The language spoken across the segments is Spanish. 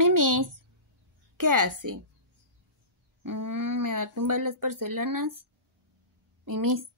Mimis, ¿qué hace? Mm, ¿Me va a tumbar las porcelanas? Mimis,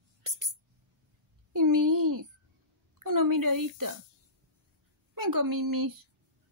Mimis, una miradita. Venga, Mimis,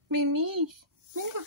Mimis, venga.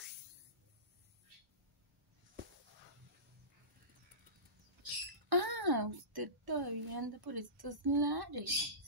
Ah, usted todavía anda por estos lares.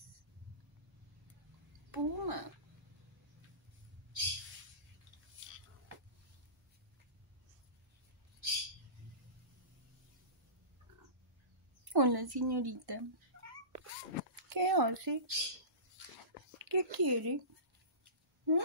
Puma. Hola, señorita. ¿Qué hace? ¿Qué quiere? ¿Mm?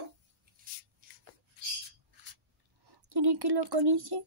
¿Quiere que lo acaricie?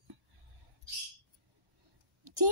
¿Sí?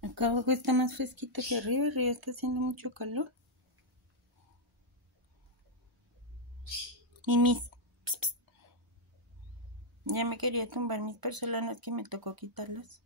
Acá abajo está más fresquito que arriba, arriba está haciendo mucho calor. Y mis... Ya me quería tumbar mis porcelanas que me tocó quitarlas.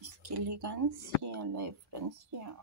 Es que elegancia la de Francia.